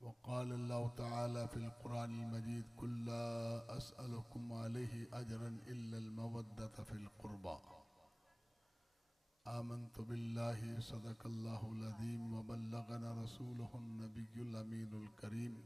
अज़ीम वक़ाल अल्लाह तआला फ़िल क़ुरानिल मजीद कुल ला असअलुकुम अलैहि अजरन इल्लल मवद्दत फ़िल क़ुरबा आमनतु बिल्लाहि सदक़ल्लाहुल अज़ीम व बल्लगना रसूलुहुन नबियुल अमीनुल करीम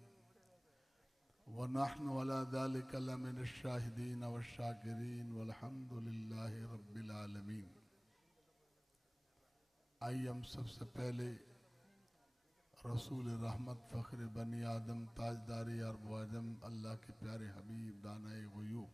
वनहनु अला ज़ालिका लमिनश शाहिदीन वश्शाकिरीन वल्हम्दुलिल्लाहि रब्बिल आलमीन आइए हम सबसे पहले रसूल रहमत फ़ख्र बनी आदम ताजदारी अरब आज़म अल्लाह के प्यारे हबीब दाना गयूब।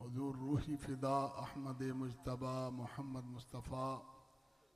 हजूर रूही फ़िदा अहमद मुशतबा मोहम्मद मुस्तफ़ा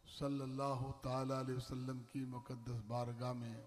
सल्लल्लाहु ताला अलैहि वसल्लम की मुक़द्दस बारगाह में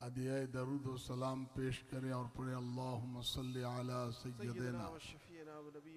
अदिया दरुद सलाम पेश करें और पढ़ें अल्लाहुम्म सल्लि अला सय्यदना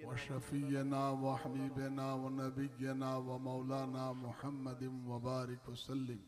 व शफीना व हबीबना व नबीना व मौलाना मुहम्मद व बारिक वसल्लिम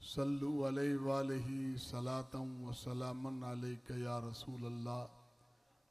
सल्लु अलैहि सलातम व सलामन अलैका या रसूल अल्लाह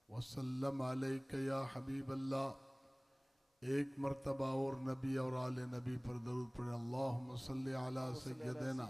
वसल्लम अलैका या हबीब अल्लाह एक मर्तबा और नबी और आले नबी पर दरूद पढ़े, अल्लाहुम्म सल्लि सय्यदना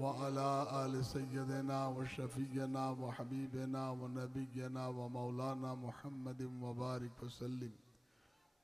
व अला आल सय्यदना व शफीना व हबीबना व नबीना व मौलाना मुहम्मद व बारिक वसल्लिम।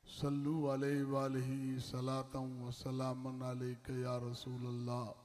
सल्लु अलैहि सलातम व सलामन अलैका या रसूल अल्लाह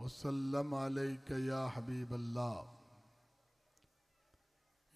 वसल्लम या हबीब अल्लाह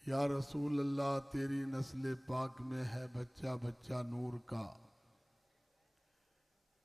या रसूल अल्लाह तेरी नस्ल पाक में है बच्चा बच्चा नूर का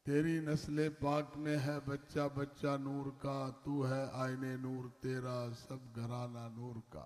तेरी नस्ल पाक में है बच्चा बच्चा नूर का तू है आईने नूर तेरा सब घराना नूर का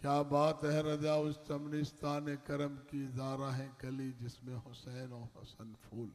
क्या बात है रजा उस चमनिस्तान करम की जारा है कली जिसमें हुसैन और हसन फूल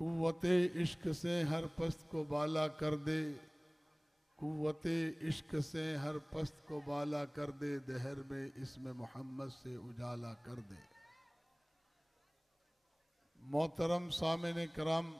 कुत इश्क से हर पस्त को बाला कर दे। कुत इश्क से हर पस्त को बाला कर दे, दहर में इसमें मोहम्मद से उजाला कर दे। मोहतरम सामिन कराम,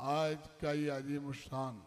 आज का ये अजीम शान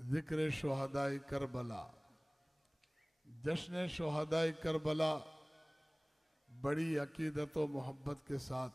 ज़िक्र शहदाई करबला। जश्न शहदाई करबला बड़ी अकीदत व मोहब्बत के साथ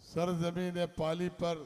सरजमीन पाली पर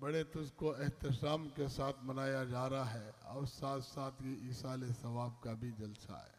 बड़े तुझको एहतशाम के साथ मनाया जा रहा है और साथ साथ ये ईसाल सवाब का भी जलसा है।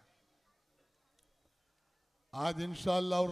आज इंशाल्लाह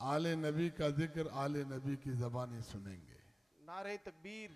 आले नबी का ज़िक्र आले नबी की जबानी सुनेंगे। नारे तकबीर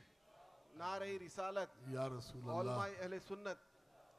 नारे रिसालत या रसूल अल्लाह सुन्नत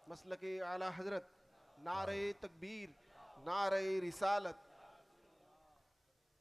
मसल के आला हज़रत नारे तकबीर, नारे रिसालत।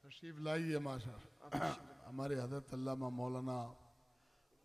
तशरीफ़ लाइए माशा। हमारे हज़रत अल्लामा मौलाना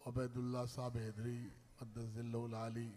अबैदुल्ला साहब हैदरी मदजिल्लाली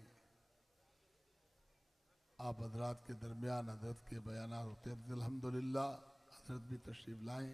आप हजरात के दरमियान हज़रत के बयान होते हैं। अलहमदिल्ला हज़रत भी तशरीफ़ लाएँ।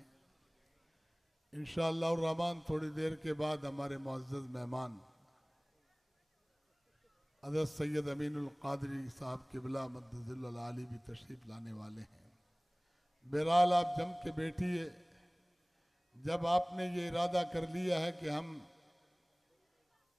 इन रहमान थोड़ी देर के बाद हमारे मुआज़ मेहमान हज़रत सैयद अमीन कादरी साहब किबला मदजिल्लाली भी तशरीफ़ लाने वाले हैं। बहरहाल आप जम के बैठिए। जब आपने ये इरादा कर लिया है कि हम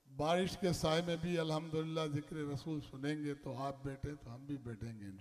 बारिश के साय में भी अल्हम्दुलिल्लाह ज़िक्र रसूल सुनेंगे तो आप बैठे तो हम भी बैठेंगे इन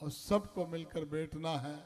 और सबको मिलकर बैठना है।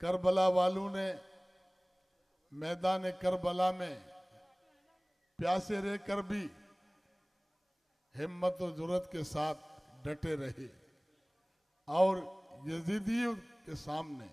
करबला वालों ने मैदान करबला में प्यासे रहकर भी हिम्मत और ज़रूरत के साथ डटे रहे। और यजीदियों के सामने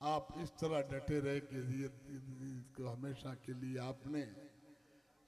आप इस तरह डटे रहे कि को हमेशा के लिए आपने,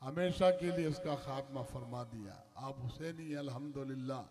हमेशा के लिए उसका खात्मा फरमा दिया। आप हुसैनी अल्हम्दुलिल्लाह।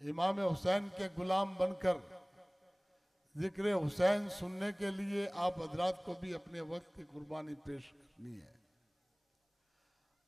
इमाम हुसैन के गुलाम बनकर ज़िक्र हुसैन सुनने के लिए आप हजरात को भी अपने वक्त की कुर्बानी पेश करनी है।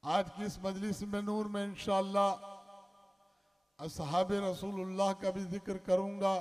आज की इस मजलिस में नूर में इंशाला असहाब रसूलुल्लाह का भी ज़िक्र करूँगा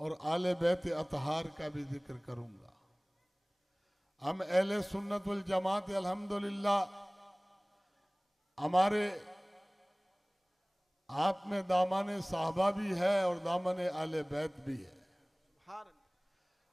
और आले बैत अतहार का भी ज़िक्र करूँगा। हम अहले सुन्नत वल जमात, अल्हम्दुलिल्लाह, हमारे हाथ में दामन साहबा भी है और दामन आले बैत भी है।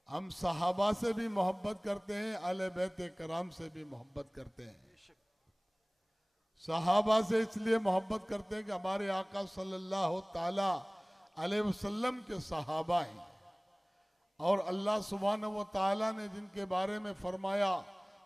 हम सहाबा से भी मोहब्बत करते हैं, आले बैत कराम से भी मोहब्बत करते हैं। सहाबा से इसलिए मोहब्बत करते हैं कि हमारे आका सल्लल्लाहु ताला अलैहि वसल्लम के सहाबा हैं। और अल्लाह सुबहान व ताला ने जिनके बारे में फरमाया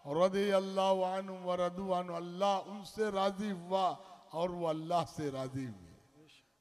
रदी अल्लाह व रदू अल्लाह उनसे राज़ी हुआ और वो अल्लाह से राज़ी हुए।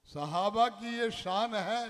सहाबा की ये शान है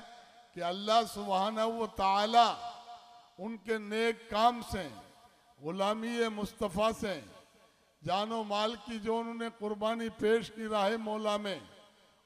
कि अल्लाह सुबहान व ताला उनके नेक काम से, गुलामी मुस्तफ़ा से जानो माल की जो उन्होंने कुर्बानी पेश की राह मौला में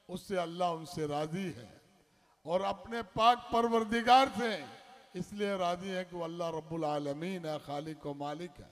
उससे अल्लाह उनसे राज़ी है और अपने पाक परवरदिगार से इसलिए राज़ी है कि वो अल्लाह रब्बुल आलमीन है खालिक व मालिक है।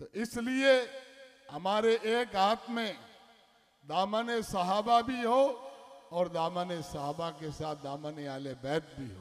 तो इसलिए हमारे एक हाथ में दामन सहाबा भी हो और दामन सहाबा के साथ दामन आले बैत भी हो।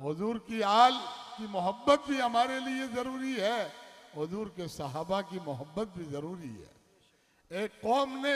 हुजूर की आल की मोहब्बत भी हमारे लिए ज़रूरी है। हुजूर के सहाबा की मोहब्बत भी ज़रूरी है। एक कौम ने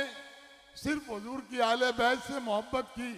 सिर्फ़ हजूर की आले बैत से मोहब्बत की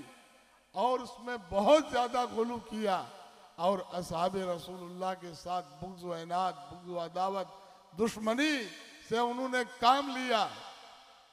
और उसमें बहुत ज़्यादा गुलू किया और असहाब रसूलुल्लाह के साथ बुग्ज व इनाद, बुग्ज अदावत, दुश्मनी से उन्होंने काम लिया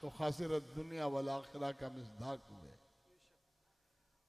तो खासिरत दुनिया वाला आखिरा का मिसदाक हुए।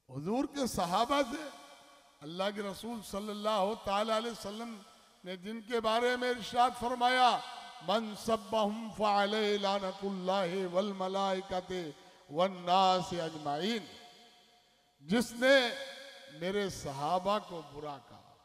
हजूर के सहाबा से अल्लाह के रसूल सल्लल्लाहु अलैहि वसल्लम ने जिनके बारे में इरशाद फरमाया, मन सब्बहुम फअलैहि लानतुल्लाहि वल मलाइकति वन नास अजमाइन। जिसने मेरे सहाबा को बुरा कहा,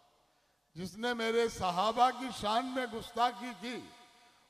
जिसने मेरे सहाबा की शान में गुस्ताखी की,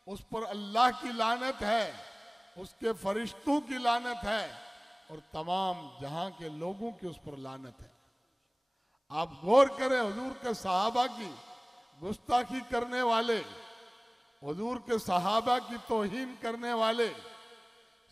उस पर अल्लाह की लानत है, उसके फरिश्तों की लानत है, और तमाम जहाँ के लोगों की उस पर लानत है। आप गौर करें हजूर के सहाबा की गुस्ताखी करने वाले, हजूर के सहाबा की तोहीन करने वाले,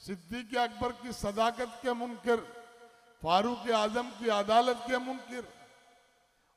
सिद्दीक अकबर की सदाकत के मुनकर, फारूक आज़म की अदालत के मुनकर,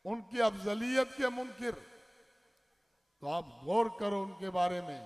उनकी अफजलियत के मुनकर। तो आप गौर करो उनके बारे में,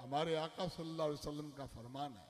हमारे आका सल्लल्लाहु अलैहि वसल्लम का फरमान है।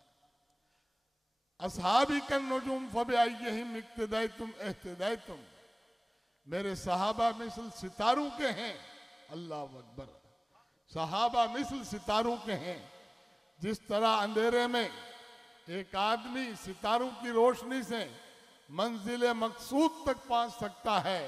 असहाबी कन नजुम फब आइहिम इक्तदाई तुम एहतदाई तुम मेरे सहाबा मिसल सितारों के हैं। अल्लाह अकबर। सहाबा मिसल सितारों के हैं। जिस तरह अंधेरे में एक आदमी सितारों की रोशनी से मंजिल मकसूद तक पहुँच सकता है,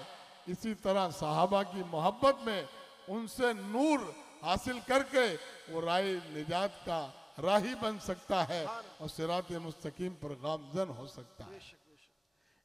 इसी तरह सहाबा की मोहब्बत में उनसे नूर हासिल करके वो राय निजात का राही बन सकता है और सिरात मुस्तकीम पर गामजन हो सकता है।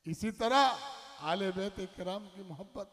इसी तरह आले बैत कराम की मोहब्बत।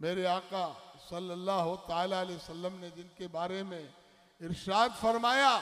मेरे आका सल्लल्लाहु अलैहि वसल्लम ने जिनके बारे में इरशाद फरमाया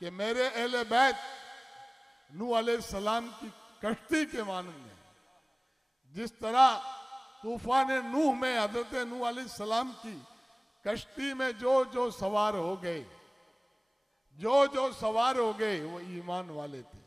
कि मेरे अहले बैत नू सलाम की कश्ती के मानंद है। जिस तरह तूफ़ान नूह में हज़रत अलैहि सलाम की कश्ती में जो जो सवार हो गए जो जो सवार हो गए, वो ईमान वाले थे।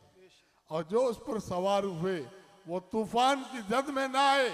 और जो उस पर सवार हुए, वो तूफ़ान की जद में ना आए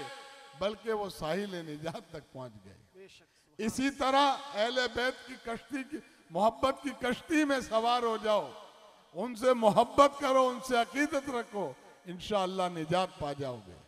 बल्कि वो साहिल निजात तक पहुँच गए। इसी तरह अहले बैत की कश्ती की मोहब्बत की कश्ती में सवार हो जाओ। उनसे मोहब्बत करो उनसे अकीदत रखो इंशाअल्लाह निजात पा जाओगे।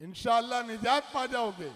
इंशाअल्लाह निजात पा जाओगे।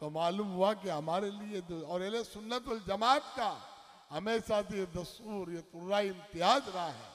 तो मालूम हुआ कि हमारे लिए तो- और अहले सुन्नत जमात का हमेशा से ये दस्तूर ये तुर्रा इम्तियाज़ रहा है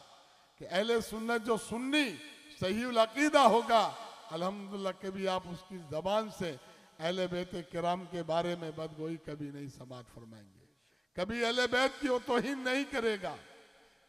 कि अहले सुन्नत जो सुन्नी सही अकीदा होगा अल्हम्दुलिल्लाह कभी आप उसकी जबान से अहले बैत किराम के बारे में बदगोई कभी नहीं समाज फरमाएँगे। कभी अहले बैत की वो तोहीन नहीं करेगा।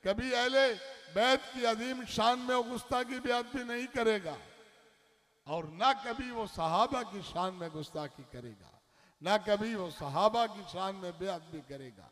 कभी अहले बैत की अजीम शान में वो गुस्ताखी ब्याद भी नहीं करेगा। और ना कभी वो सहाबा की शान में गुस्ताखी करेगा। ना कभी वो सहाबा की शान में बेअदबी करेगा।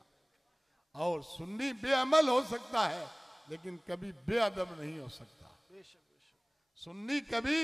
और सुन्नी बेअमल हो सकता है, लेकिन कभी बेअदब नहीं हो सकता। सुन्नी कभी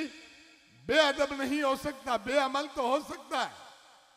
बेअदब नहीं हो सकता बेअमल तो हो सकता है।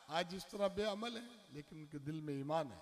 आज इस तरह बेअमल है लेकिन उनके दिल में ईमान है।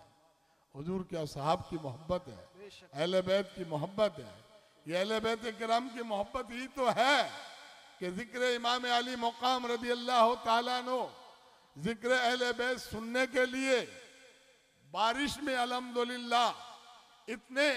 हुजूर के साहब की मोहब्बत है अहले बैत की मोहब्बत है। ये अहले बैत कराम की मोहब्बत ही तो है कि ज़िक्र इमाम अली मुकाम रदी अल्लाह ताला नो ज़िक्र अहले बैत सुनने के लिए बारिश में अल्हम्दुलिल्लाह इतने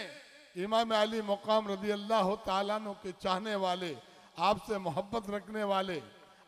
इमाम अली मुकाम रदी अल्लाह ताला नो के चाहने वाले आपसे मोहब्बत रखने वाले,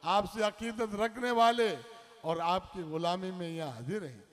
आपसे अकीदत रखने वाले और आपकी गुलामी में यहाँ हाजिर हैं।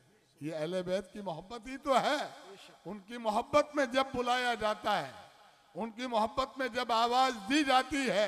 ये अहले बैत की मोहब्बत ही तो है। उनकी मोहब्बत में जब बुलाया जाता है, उनकी मोहब्बत में जब आवाज़ दी जाती है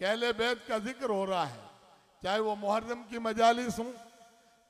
कि अहले बैत का ज़िक्र हो रहा है, चाहे वो मुहर्रम की मजालिस हूँ,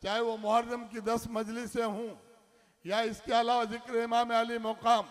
चाहे वो मुहर्रम की दस मजलिसें हूँ, या इसके अलावा ज़िक्र इमाम अली मुकाम,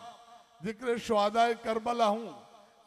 ज़िक्र शहादा करबला हूँ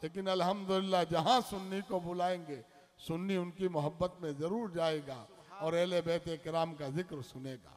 लेकिन अल्हम्दुलिल्लाह जहाँ सुन्नी को बुलाएँगे सुन्नी उनकी मोहब्बत में ज़रूर जाएगा और अहले बैत कराम का ज़िक्र सुनेगा।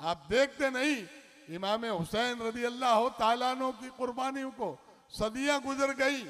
आप देखते नहीं इमाम हुसैन रदी अल्लाह तालानों की कुर्बानियों को सदियाँ गुजर गई।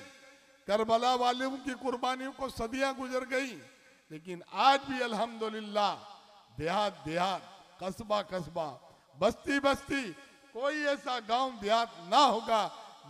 करबला वालों की कुर्बानियों को सदियाँ गुजर गई। लेकिन आज भी अल्हम्दुलिल्लाह देहात देहात कस्बा कस्बा बस्ती बस्ती कोई ऐसा गाँव देहात ना होगा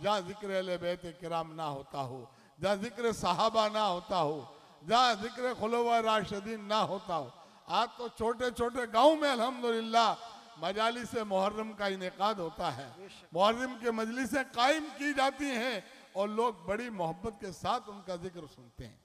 जहाँ ज़िक्र बैत किराम ना होता हो जहाँ ज़िक्र सहाबा ना होता हो जहाँ ज़िक्र खुलवा राशिदीन ना होता हो। आज तो छोटे छोटे गाँव में अल्हम्दुलिल्लाह मजालिस मुहर्रम का इनेकाद होता है। मुहर्रम के मजलिसें कायम की जाती हैं और लोग बड़ी मोहब्बत के साथ उनका ज़िक्र सुनते हैं।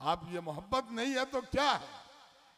आप ये मोहब्बत नहीं है तो क्या है?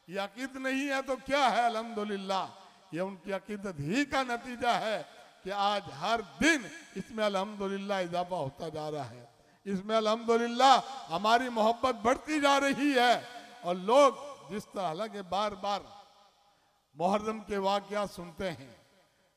ये अकीद नहीं है तो क्या है? अल्हम्दुलिल्लाह, ये उनकी अकीदत ही का नतीजा है। कि आज हर दिन इसमें अलहमदुल्ला इजाफा होता जा रहा है। इसमें अलहमदुल्ला हमारी मोहब्बत बढ़ती जा रही है। और लोग जिस तरह लगे बार बार मुहर्रम के वाकया सुनते हैं,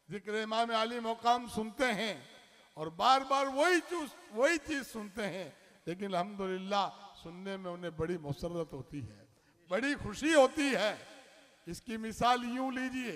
ज़िक्र इमाम अली मुकाम सुनते हैं, और बार बार वही चीज़ वही चीज़ सुनते हैं, लेकिन अल्हम्दुलिल्लाह सुनने में उन्हें बड़ी मुसरत होती है, बड़ी खुशी होती है। इसकी मिसाल यूँ लीजिए,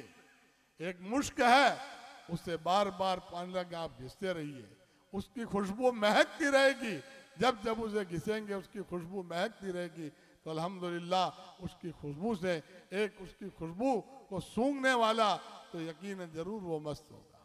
एक मुश्क है उसे बार बार पानी लगा आप घिसते रहिए। उसकी खुशबू महकती रहेगी। जब जब उसे घिसेंगे उसकी खुशबू महकती रहेगी। तो अल्हम्दुलिल्लाह उसकी खुशबू से एक उसकी खुशबू को सूंघने वाला तो यकीन ज़रूर वो मस्त होगा।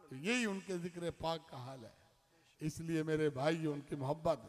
तो यही उनके ज़िक्र पाक का हाल है। इसलिए मेरे भाई उनकी मोहब्बत।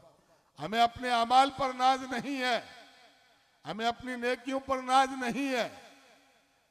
हमें अपने अमाल पर नाज नहीं है। हमें अपनी नेकियों पर नाज नहीं है।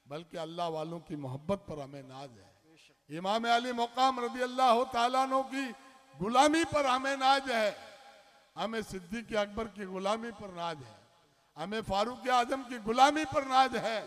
बल्कि अल्लाह वालों की मोहब्बत पर हमें नाज है। इमाम अली मुकाम रदी अल्लाह तालानों की गुलामी पर हमें नाज है। हमें सिद्दीक अकबर की गुलामी पर नाज है। हमें फारूक आज़म की गुलामी पर नाज है।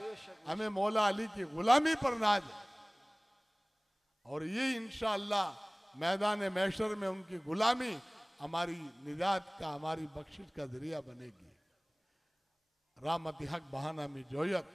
हमें मौला अली की गुलामी पर नाज है। और ये इंशाअल्लाह मैदान मैशर में उनकी गुलामी हमारी निजात का, हमारी बख्शिश का ज़रिया बनेगी। रामत हक बहाना में जोयत।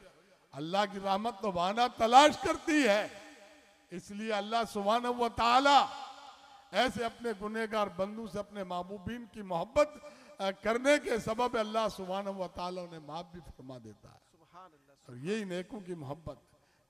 अल्लाह की रामत तो बहाना तलाश करती है। इसलिए अल्लाह सुबहान व ताला ऐसे अपने गुनेगार बंधु से अपने महबूबीन की मोहब्बत करने के सबब अल्लाह सुबहान व ताला उन्हें माफ़ भी फरमा देता है। और यही नेकों की मोहब्बत।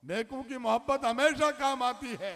नेकों की मोहब्बत हमेशा काम आती है।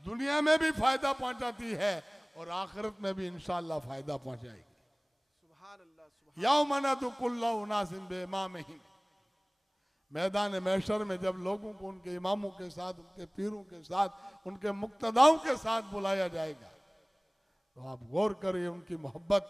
दुनिया में भी फ़ायदा पहुंचाती है और आखिरत में भी इंशाअल्लाह फ़ायदा पहुंचाएगी। सुभान अल्लाह सुभान यौमना तो कुल्ला उनासिम बेमाम ही मैदान मैशर में जब लोगों को उनके इमामों के साथ, उनके पीरों के साथ, उनके मुक्तदाओं के साथ बुलाया जाएगा तो आप गौर करिए उनकी मोहब्बत।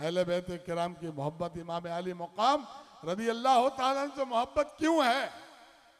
अहले बैत किराम की मोहब्बत इमाम अली मुकाम रदी अल्लाह से मोहब्बत क्यों है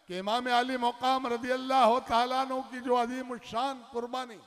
कि इमाम अली मुकाम रदी अल्लाह तालानों की जो अजीम शान कुर्बानी,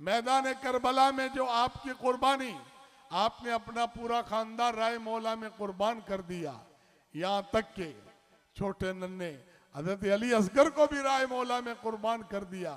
मैदान करबला में जो आपकी कुर्बानी, आपने अपना पूरा खानदान राय मौला में कुर्बान कर दिया, यहाँ तक के छोटे नन्हे। हज़रत अली असगर को भी राय मौला में कुर्बान कर दिया।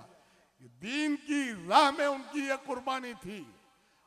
दीन की राह में उनकी यह कुर्बानी थी।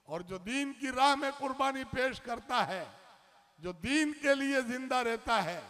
और जो दीन की राह में कुर्बानी पेश करता है, जो दीन के लिए ज़िंदा रहता है,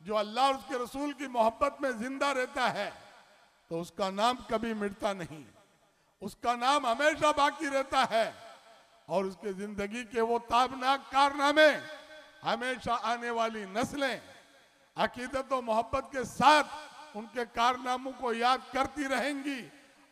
जो अल्लाह और उसके रसूल की मोहब्बत में ज़िंदा रहता है तो उसका नाम कभी मिटता नहीं। उसका नाम हमेशा बाकी रहता है। और उसके ज़िंदगी के वो ताबनाक कारनामे हमेशा आने वाली नस्लें अकीदत और मोहब्बत के साथ उनके कारनामों को याद करती रहेंगी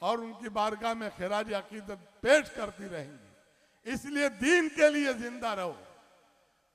और उनकी बारगाह में खराज अकीदत पेश करती रहेंगी। इसलिए दीन के लिए ज़िंदा रहो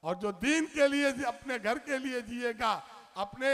और जो दीन के लिए अपने घर के लिए जिएगा, अपने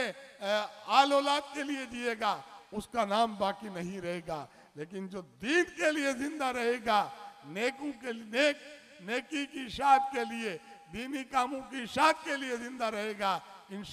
आल औलाद के लिए जिएगा, उसका नाम बाकी नहीं रहेगा। लेकिन जो दीन के लिए ज़िंदा रहेगा, नेकों के नेक, नेकी की शाद के लिए, दीनी कामों की शाद के लिए ज़िंदा रहेगा इन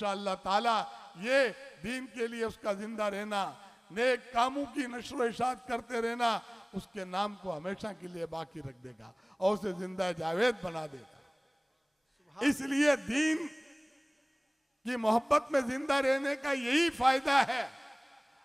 ताला ये दीन के लिए उसका ज़िंदा रहना नेक कामों की नशर इशात करते रहना उसके नाम को हमेशा के लिए बाकी रख देगा और उसे ज़िंदा जावेद बना देगा। इसलिए दीन की मोहब्बत में ज़िंदा रहने का यही फ़ायदा है।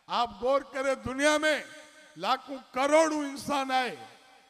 आप गौर करें दुनिया में लाखों करोड़ों इंसान आए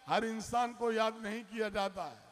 हर इंसान को याद नहीं किया जाता है।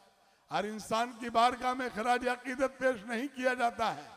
हर इंसान की बारगाह में खराज अकीदत पेश नहीं किया जाता है।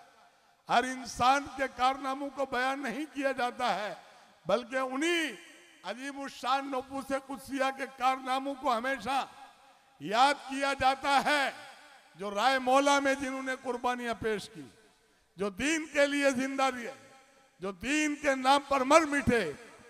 हर इंसान के कारनामों को बयान नहीं किया जाता है, बल्कि उन्हीं अजीब शान नबू से कुत्सिया के कारनामों को हमेशा याद किया जाता है, जो राय मौला में जिन्होंने कुर्बानियाँ पेश की, जो दीन के लिए ज़िंदा रहे, जो दीन के नाम पर मर मिटे,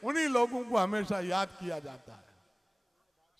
उन्हीं लोगों को हमेशा याद किया जाता है।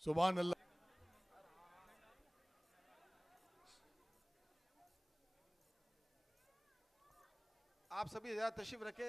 सुबह अल्लाह। आप सभी ज़्यादा तशीफ रखे।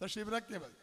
तशीफ रखिए भाई।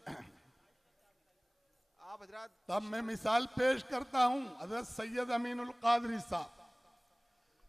आप हजरात तब मैं मिसाल पेश करता हूँ हज़रत सैयद अमीन कादरी साहब।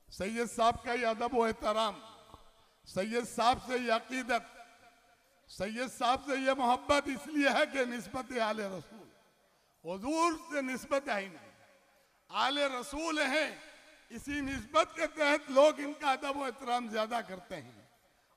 सैयद साहब का ये अदब व एहतराम सैयद साहब से ये अकीदत सैयद साहब से ये मोहब्बत इसलिए है कि नस्बत आल रसूल। हजूर से नस्बत ही नहीं। आल रसूल हैं इसी नस्बत के तहत लोग इनका अदब व एहतराम ज़्यादा करते हैं।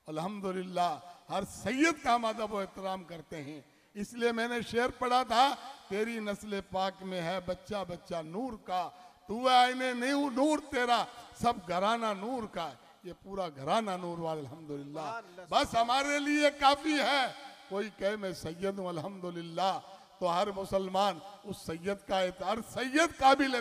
अल्हम्दुलिल्लाह हर सैयद का हम अदब व एहतराम करते हैं। इसलिए मैंने शेर पढ़ा था तेरी नस्ल पाक में है बच्चा बच्चा नूर का। तू आईने नहीं नूर तेरा सब घराना नूर का। ये पूरा घराना नूर वाला अल्हम्दुलिल्लाह। बस हमारे लिए काफ़ी है। कोई कहे मैं सैयद हूँ अल्हम्दुलिल्लाह। तो हर मुसलमान उस सैयद का हर सैयद काबिल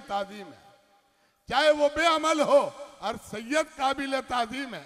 ताजीम है। चाहे वो बेअमल हो हर सैयद काबिल ताजीम है।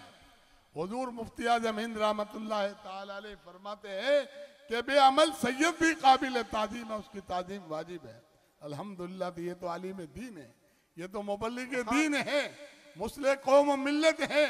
हजूर मुफ्ती आज़म हिंद रहमत फरमाते हैं कि बेअमल सैयद भी काबिल ताजीम है उसकी ताजीम वाजिब है। अल्हम्दुलिल्लाह तो ये तो आलिम दीन है। ये तो मुबल्ली के दीन है। मुस्लिम कौम मिल्लत है।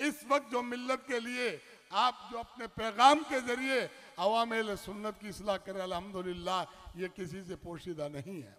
इस वक्त जो मिल्लत के लिए आप जो अपने पैगाम के ज़रिए अवाम सुन्नत की असलाह करें, अल्हम्दुलिल्लाह, ये किसी से पोशीदा नहीं है।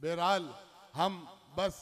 बहरहाल, हम बस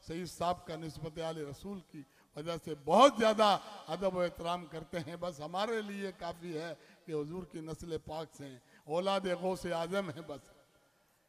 सईद साहब का नस्बत आल रसूल की वजह से बहुत ज़्यादा अदब व एहतराम करते हैं। बस हमारे लिए काफ़ी है कि हजूर की नस्ल पाक से औलाद गौ से आज़म है बस।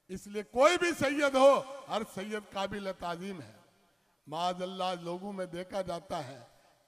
इसलिए कोई भी सैयद हो, हर सैयद काबिल तज़ीम है। माजल्ला लोगों में देखा जाता है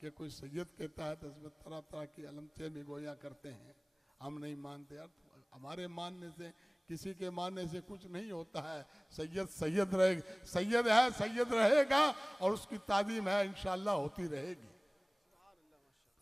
कि कोई सैयद कहता है तो इसमें तरह तरह की अलमचे में गोया करते हैं, हम नहीं मानते। यार, हमारे मानने से, किसी के मानने से कुछ नहीं होता है। सैयद सैयद रहे, सैयद है, सैयद रहेगा और उसकी ताजीम है इनशाला होती रहेगी।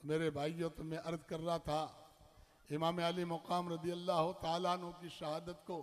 मेरे भाइयों तो मैं अर्ज़ कर रहा था, इमाम अली मुकाम रदी अल्लाह तु की शहादत को,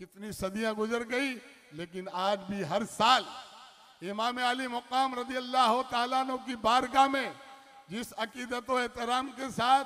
कितनी सदियाँ गुजर गई, लेकिन आज भी हर साल इमाम अली मुकाम रदी अल्लाह तु की बारगाह में जिस अकीदत एहतराम के साथ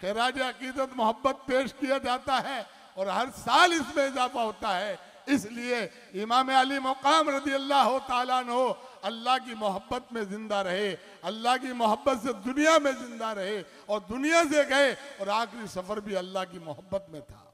खराज अकीदत मोहब्बत पेश किया जाता है और हर साल इसमें इजाफा होता है, इसलिए इमाम अली मुकाम रदी अल्लाह तु अल्लाह की मोहब्बत में ज़िंदा रहे, अल्लाह की मोहब्बत से दुनिया में ज़िंदा रहे और दुनिया से गए और आखिरी सफ़र भी अल्लाह की मोहब्बत में था।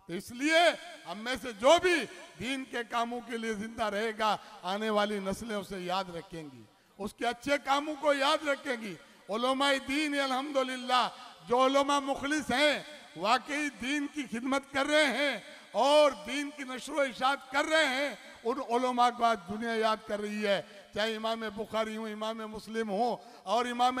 तो इसलिए हम में से जो भी दीन के कामों के लिए ज़िंदा रहेगा, आने वाली नस्लें उसे याद रखेंगी। उसके अच्छे कामों को याद रखेंगी। ओलमाई दीन अलहमदुल्ला जो ओलमा मुखलिस हैं, वाकई दीन की खिदमत कर रहे हैं और दीन की नशर इशात कर रहे हैं, उन ओलमा को आज दुनिया याद कर रही है। चाहे इमाम बुखारी हूँ, इमाम मुस्लिम हूँ और इमाम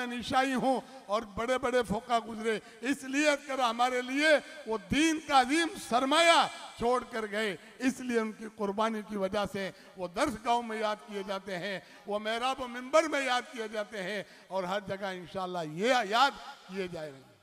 निशाई हूँ और बड़े बड़े फोका गुजरे। इसलिए कर हमारे लिए वो दीन का अजीम सरमाया छोड़ कर गए। इसलिए उनकी कुर्बानी की वजह से वो दर्श गाँव में याद किए जाते हैं, वो मेहराब मिंबर में याद किए जाते हैं और हर जगह इन ये याद किए जाएँगे।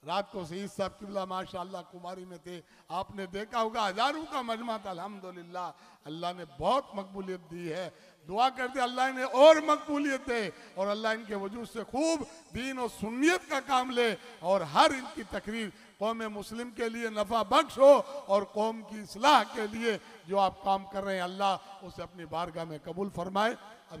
रात को सईद साहब किबला, माशाल्लाह, कुमारी में थे। आपने देखा होगा, हज़ारों का मजमा था, अल्हम्दुलिल्लाह। अल्लाह ने बहुत मकबूलियत दी है। दुआ करते, अल्लाह ने और मकबूलियत दे और अल्लाह इनके वजूद से खूब दीन और सुन्नियत का काम ले और हर इनकी तकरीर कौम मुस्लिम के लिए नफ़ा बख्श हो और कौम की इसलाह के लिए जो आप काम कर रहे हैं, अल्लाह उसे अपनी बारगाह में कबूल फरमाए। अब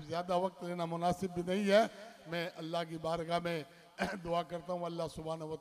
ज़्यादा वक्त लेना मुनासिब भी नहीं है। मैं अल्लाह की बारगाह में दुआ करता हूँ, अल्लाह सुबहान व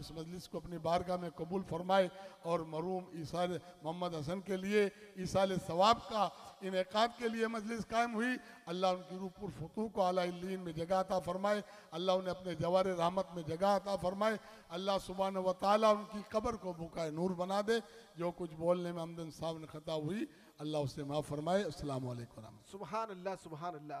इस मजलिस को अपनी बारगाह में कबूल फरमाए और मरूम ईसाल मोहम्मद हसन के लिए ईसाल सवाब का इनका के लिए मजलिस कायम हुई। अल्लाह उनकी रूपुर फतू को अलाइन में जगह अता फरमाए। अल्लाह उन्हें अपने जवार रहमत में जगह अता फरमाए। अल्लाह सुबहान व उनकी कब्र को बुकाए नूर बना दे। जो कुछ बोलने में आमदन साहब ने खता हुई, अल्लाह उससे माफ़ फरमाए। असल वरम सुबहान अल्लाह सुबहान अल्लाह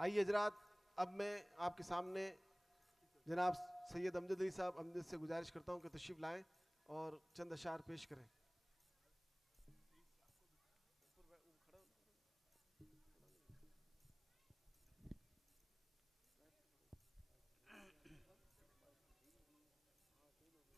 आइए हजरात, अब मैं आपके सामने जनाब सैयद अमजद अली साहब, अमजद से गुजारिश करता हूँ कि तशरीफ़ लाएँ और चंद अशार पेश करें।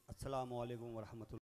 अल्लाम वरहमतुल्लाह।